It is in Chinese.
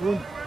嗯